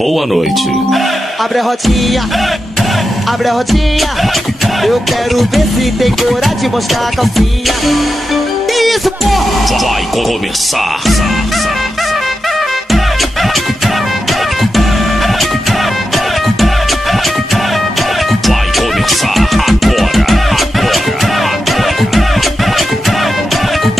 Boa noite. Abre a rodinha, abre a rodinha. Eu quero ver se tem coragem de mostrar a calcinha. Que isso, porra? Vai começar.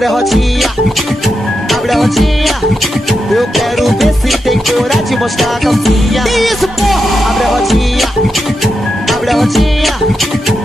Abre a rodinha, abre a rodinha. Eu quero ver se tem coragem de mostrar a calcinha. Que isso, porra? Abre a rodinha, abre a rodinha.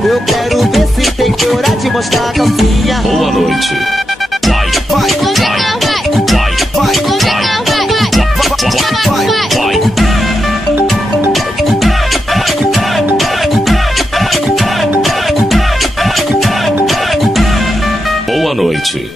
Eu quero ver se tem coragem de mostrar a calcinha. Boa noite. Vai, vai, noite.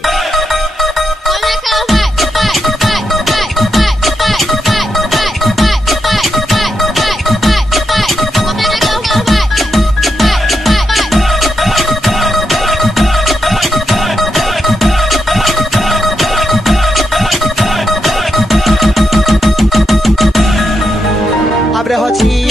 Abre a rotinha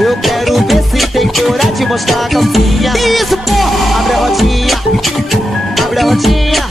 eu quero ver se tem coragem de mostrar a calcinha. Que isso, porra? Abre a rodinha, abre a rodinha.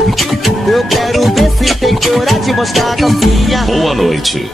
Eu quero ver se tem coragem de mostrar a calcinha. Boa noite.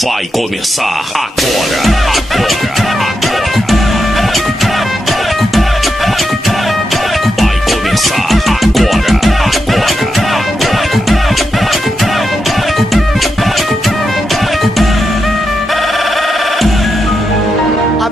Vai começar agora. Agora.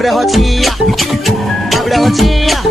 abre a rotinha, abre a rotinha.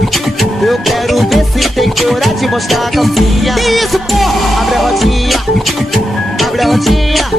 Eu quero ver se tem coragem de mostrar a calcinha. Isso, porra? Abre a rotinha, abre a rotinha.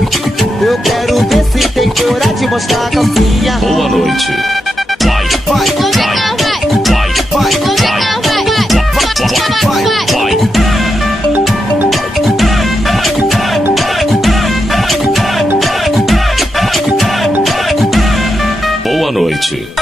Eu quero ver se tem coragem de mostrar a calcinha. Boa noite. Vai, vai, vai. Boa noite.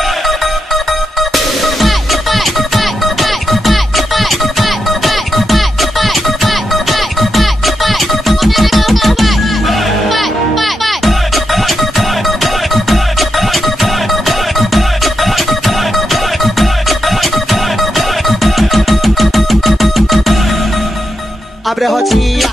Abre a rodinha,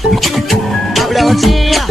abre a rodinha.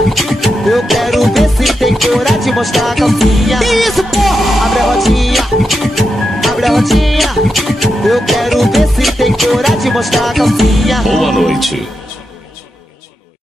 Eu quero ver se tem coragem de mostrar a calcinha. Que isso, porra? Abre a rodinha, abre a rodinha. Eu quero ver se tem coragem de mostrar a calcinha. Boa noite.